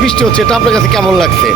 বৃষ্টি হচ্ছে এটা আপনার কাছে কেমন লাগছে?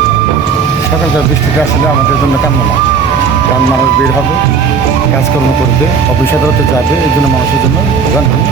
সকালকার বৃষ্টিটা আসলে আমাদের জন্য কেমন না কারণ মানুষ বের হবে কাজকর্ম করবে অফিসে ধরতে যাবে এই জন্য মানুষের জন্য প্রধান কোনো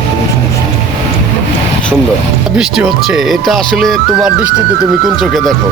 সুন্দর। বৃষ্টি হচ্ছে এটা আসলে তোমার দৃষ্টিতে তুমি কোন চোখে দেখো?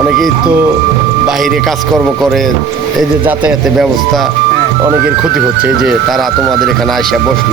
অনেকেই তো বাহিরে কাজকর্ম করে এই যে যাতায়াতের ব্যবস্থা অনেকের ক্ষতি হচ্ছে যে তারা তোমাদের এখানে আসা বসল।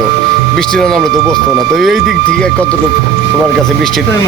বৃষ্টি না নামলে তো বসতো না। তো এই দিক থেকে কতটুকু তোমার কাছে বৃষ্টি হয়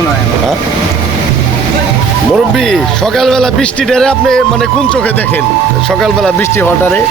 মুরব্বী সকালবেলা বৃষ্টিটারে আপনি মানে কোন চোখে দেখেন? সকালবেলা বৃষ্টি হওয়াটারে।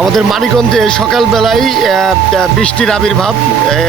আমাদের মানিকগঞ্জে সকালবেলায় বৃষ্টির আবির্ভাব।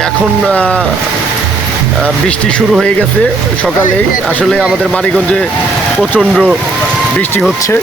এখন বৃষ্টি শুরু হয়ে গেছে সকালেই। আসলে আমাদের মারিগঞ্জে প্রচণ্ড বৃষ্টি হচ্ছে।